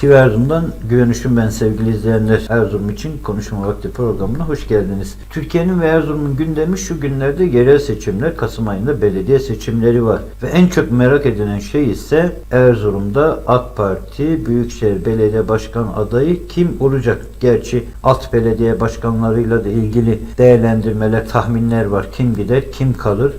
TV Erzurum'dan Güvenüşüm ben sevgili izleyenler. Erzurum için konuşma vakti programına hoş geldiniz. Türkiye'nin ve Erzurum'un gündemi şu günlerde yerel seçimler, Kasım ayında belediye seçimleri var. Ve en çok merak edilen şey ise Erzurum'da AK Parti Büyükşehir Belediye Başkan adayı kim olacak? Gerçi alt belediye başkanlarıyla da ilgili değerlendirmeler, tahminler var. Kim gider, kim kalır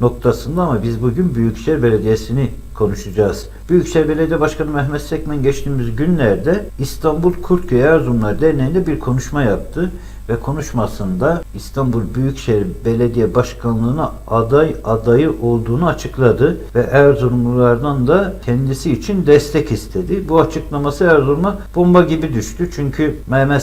noktasında ama biz bugün Büyükşehir Belediyesi'ni konuşacağız. Büyükşehir Belediye Başkanı Mehmet Sekmen geçtiğimiz günlerde İstanbul Kurtköy Erzurumlar Derneği'nde bir konuşma yaptı ve konuşmasında İstanbul Büyükşehir Belediye Başkanlığı'na aday adayı olduğunu açıkladı ve Erzurumlulardan da kendisi için destek istedi. Bu açıklaması Erzurum'a bomba gibi düştü. Çünkü Mehmet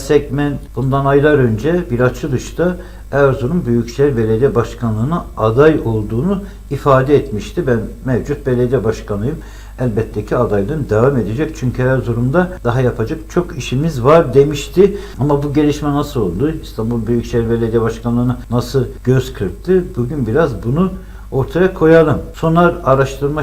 Sekmen bundan aylar önce bir açılışta Erzurum Büyükşehir Belediye Başkanlığı'na aday olduğunu ifade etmişti. Ben mevcut belediye başkanıyım. Elbette ki adaylığım devam edecek. Çünkü Erzurum'da daha yapacak çok işimiz var demişti. Ama bu gelişme nasıl oldu? İstanbul Büyükşehir Belediye Başkanlığı'na nasıl göz kırptı? Bugün biraz bunu ortaya koyalım. Sonar Araştırma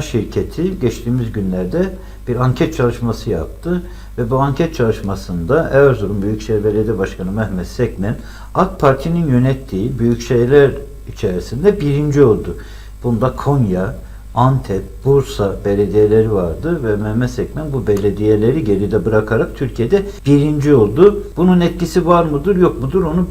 Şirketi geçtiğimiz günlerde bir anket çalışması yaptı ve bu anket çalışmasında Erzurum Büyükşehir Belediye Başkanı Mehmet Sekmen AK Parti'nin yönettiği büyükşehirler içerisinde birinci oldu. Bunda Konya, Antep, Bursa belediyeleri vardı ve Mehmet Sekmen bu belediyeleri geride bırakarak Türkiye'de birinci oldu. Bunun etkisi var mıdır yok mudur onu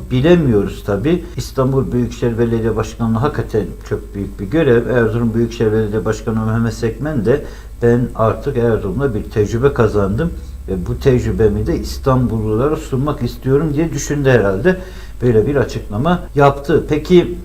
bilemiyoruz tabi. İstanbul Büyükşehir Belediye Başkanlığı hakikaten çok büyük bir görev. Erzurum Büyükşehir Belediye Başkanı Mehmet Sekmen de ben artık Erzurum'da bir tecrübe kazandım ve bu tecrübemi de İstanbullulara sunmak istiyorum diye düşündü herhalde. Böyle bir açıklama yaptı. Peki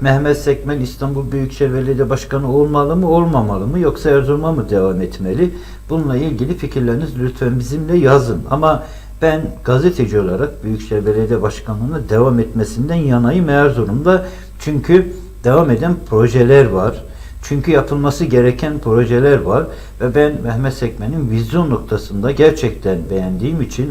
Mehmet Sekmen İstanbul Büyükşehir Belediye Başkanı olmalı mı olmamalı mı yoksa Erzurum'a mı devam etmeli? Bununla ilgili fikirlerinizi lütfen bizimle yazın. Ama ben gazeteci olarak Büyükşehir Belediye Başkanlığı'na devam etmesinden yanayım Erzurum'da. Çünkü devam eden projeler var. Çünkü yapılması gereken projeler var ve ben Mehmet Sekmen'in vizyon noktasında gerçekten beğendiğim için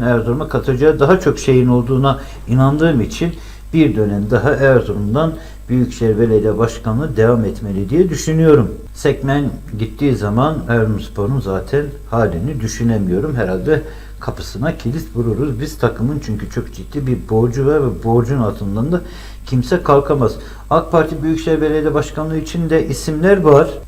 Erzurum'a katacağı daha çok şeyin olduğuna inandığım için bir dönem daha Erzurum'dan Büyükşehir Belediye Başkanlığı devam etmeli diye düşünüyorum. Sekmen gittiği zaman Erzurumspor'un zaten halini düşünemiyorum. Herhalde kapısına kilit vururuz. Biz takımın çünkü çok ciddi bir borcu var ve borcun altından da kimse kalkamaz. AK Parti Büyükşehir Belediye Başkanlığı için de isimler var.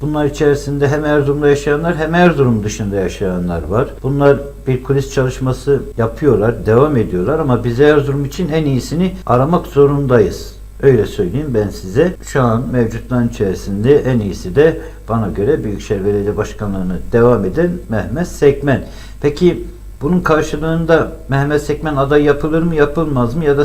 Bunlar içerisinde hem Erzurum'da yaşayanlar hem Erzurum dışında yaşayanlar var. Bunlar bir kulis çalışması yapıyorlar, devam ediyorlar ama biz Erzurum için en iyisini aramak zorundayız. Öyle söyleyeyim ben size. Şu an mevcutların içerisinde en iyisi de bana göre Büyükşehir Belediye Başkanlığı'nı devam eden Mehmet Sekmen. Peki bunun karşılığında Mehmet Sekmen aday yapılır mı yapılmaz mı ya da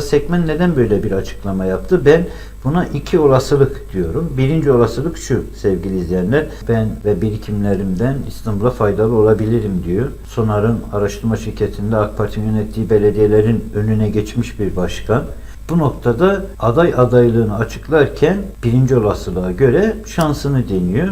Sekmen neden böyle bir açıklama yaptı? Ben buna iki olasılık diyorum. Birinci olasılık şu sevgili izleyenler. Ben ve birikimlerimden İstanbul'a faydalı olabilirim diyor. Sonar'ın araştırma şirketinde AK Parti'nin yönettiği belediyelerin önüne geçmiş bir başkan. Bu noktada aday adaylığını açıklarken birinci olasılığa göre şansını deniyor.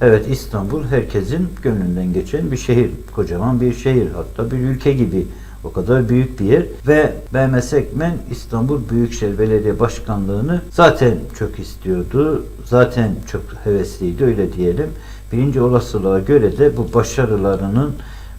Evet İstanbul herkesin gönlünden geçen bir şehir. Kocaman bir şehir. Hatta bir ülke gibi. O kadar büyük bir yer. Ve Mehmet Sekmen İstanbul Büyükşehir Belediye Başkanlığı'nı zaten çok istiyordu. Zaten çok hevesliydi öyle diyelim. Birinci olasılığa göre de bu başarılarının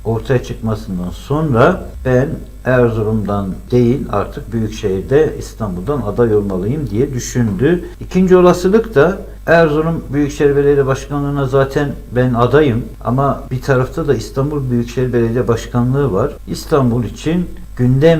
ortaya çıkmasından sonra ben Erzurum'dan değil artık Büyükşehir'de İstanbul'dan aday olmalıyım diye düşündü. İkinci olasılık da Erzurum Büyükşehir Belediye Başkanlığı'na zaten ben adayım ama bir tarafta da İstanbul Büyükşehir Belediye Başkanlığı var. İstanbul için gündem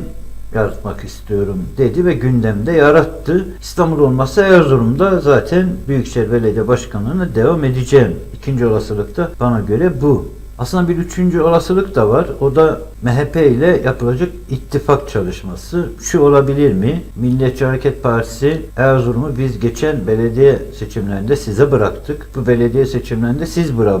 yaratmak istiyorum dedi ve gündemde yarattı. İstanbul olmazsa Erzurum'da zaten Büyükşehir Belediye Başkanlığı'na devam edeceğim. İkinci olasılık da bana göre bu. Aslında bir üçüncü olasılık da var. O da MHP ile yapılacak ittifak çalışması. Şu olabilir mi? Milliyetçi Hareket Partisi Erzurum'u biz geçen belediye seçimlerinde size bıraktık. Bu belediye seçimlerinde siz bıra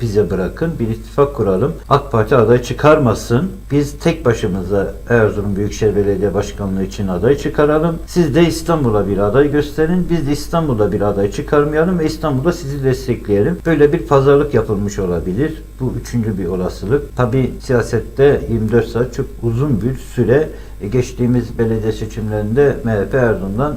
bize bırakın. Bir ittifak kuralım. AK Parti aday çıkarmasın. Biz tek başımıza Erzurum Büyükşehir Belediye Başkanlığı için aday çıkaralım. Siz de İstanbul'a bir aday gösterin. Biz de İstanbul'da bir aday çıkarmayalım ve İstanbul'da sizi destekleyelim. Böyle bir pazarlık yapılmış olabilir. Bu üçüncü bir olasılık. Tabi siyasette 24 saat çok uzun bir süre e, geçtiğimiz belediye seçimlerinde MHP Erzurum'dan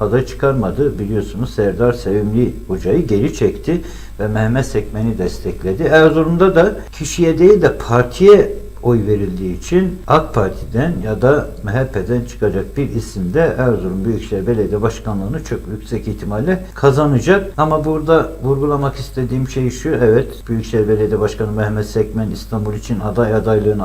aday çıkarmadı. Biliyorsunuz Serdar Sevimli Hoca'yı geri çekti ve Mehmet Sekmen'i destekledi. Erzurum'da da kişiye değil de partiye oy verildiği için AK Parti'den ya da MHP'den çıkacak bir isim de Erzurum Büyükşehir Belediye Başkanlığı'nı çok yüksek ihtimalle kazanacak. Ama burada vurgulamak istediğim şey şu. Evet Büyükşehir Belediye Başkanı Mehmet Sekmen İstanbul için aday adaylığını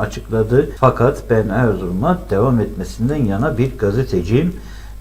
açıkladı. Fakat ben Erzurum'a devam etmesinden yana bir gazeteciyim.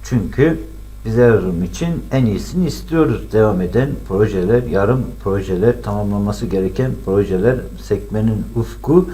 Çünkü biz Erzurum için en iyisini istiyoruz. Devam eden projeler, yarım projeler, tamamlanması gereken projeler, sekmenin ufku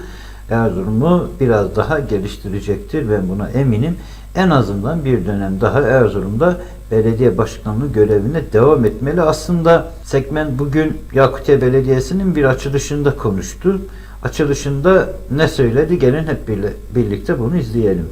Erzurum'u biraz daha geliştirecektir. Ben buna eminim. En azından bir dönem daha Erzurum'da belediye başkanlığı görevine devam etmeli. Aslında Sekmen bugün Yakutiye Belediyesi'nin bir açılışında konuştu. Açılışında ne söyledi? Gelin hep birlikte bunu izleyelim.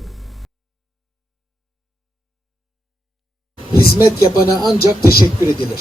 hizmet yapana ancak teşekkür edilir.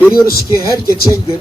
Görüyoruz ki her geçen gün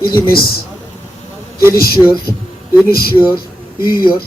ilimiz gelişiyor, dönüşüyor, büyüyor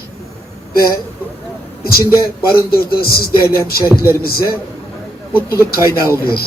ve içinde barındırdığı siz değerli hemşehrilerimize mutluluk kaynağı oluyor.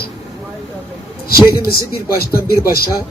Şehrimizi bir baştan bir başa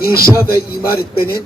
inşa ve imar etmenin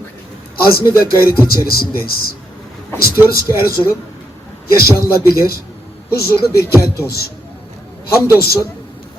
azmi ve gayreti içerisindeyiz. İstiyoruz ki Erzurum yaşanılabilir, huzurlu bir kent olsun. Hamdolsun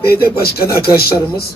belediye başkanı arkadaşlarımız,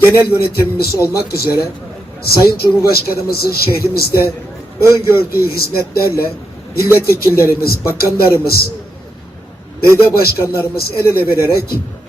genel yönetimimiz olmak üzere Sayın Cumhurbaşkanımızın şehrimizde öngördüğü hizmetlerle milletvekillerimiz, bakanlarımız, belediye başkanlarımız el ele vererek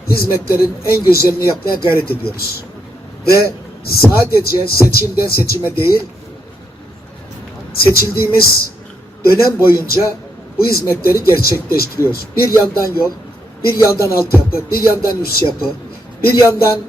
hizmetlerin en güzelini yapmaya gayret ediyoruz. Ve sadece seçimden seçime değil, seçildiğimiz dönem boyunca bu hizmetleri gerçekleştiriyoruz. Bir yandan yol, bir yandan altyapı, bir yandan üst yapı, bir yandan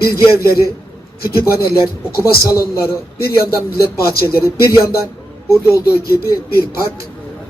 bilgi evleri, kütüphaneler, okuma salonları, bir yandan millet bahçeleri, bir yandan burada olduğu gibi bir park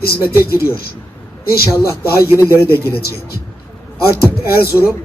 hizmete giriyor. İnşallah daha yenileri de girecek. Artık Erzurum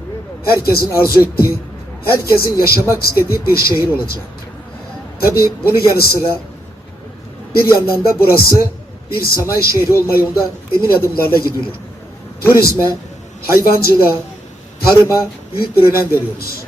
herkesin arzu ettiği, herkesin yaşamak istediği bir şehir olacak. Tabii bunun yanı sıra bir yandan da burası bir sanayi şehri olma yolunda emin adımlarla gidiyor. Turizme, hayvancılığa, tarıma büyük bir önem veriyoruz.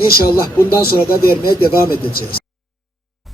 İnşallah bundan sonra da vermeye devam edeceğiz.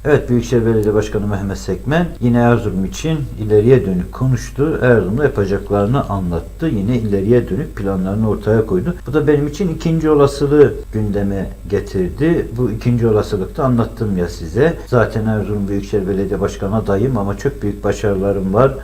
Evet Büyükşehir Belediye Başkanı Mehmet Sekmen yine Erzurum için ileriye dönük konuştu. Erzurum'da yapacaklarını anlattı. Yine ileriye dönük planlarını ortaya koydu. Bu da benim için ikinci olasılığı gündeme getirdi. Bu ikinci olasılıkta anlattım ya size. Zaten Erzurum Büyükşehir Belediye Başkanı adayım ama çok büyük başarılarım var.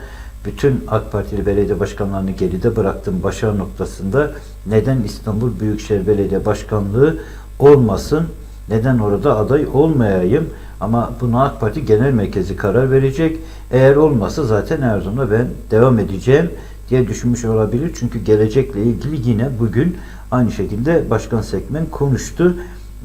Bütün AK Partili belediye başkanlarını geride bıraktım başarı noktasında. Neden İstanbul Büyükşehir Belediye Başkanlığı olmasın? Neden orada aday olmayayım? Ama buna AK Parti Genel Merkezi karar verecek. Eğer olmasa zaten Erzurum'da ben devam edeceğim diye düşünmüş olabilir. Çünkü gelecekle ilgili yine bugün aynı şekilde Başkan Sekmen konuştu.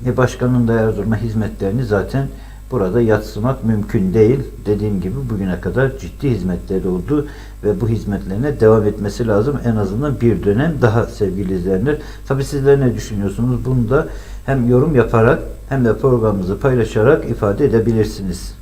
E, başkanın da Erzurum'a hizmetlerini zaten burada yatsımak mümkün değil. Dediğim gibi bugüne kadar ciddi hizmetleri oldu ve bu hizmetlerine devam etmesi lazım. En azından bir dönem daha sevgili izleyenler. Tabii sizler ne düşünüyorsunuz? Bunu da hem yorum yaparak hem de programımızı paylaşarak ifade edebilirsiniz.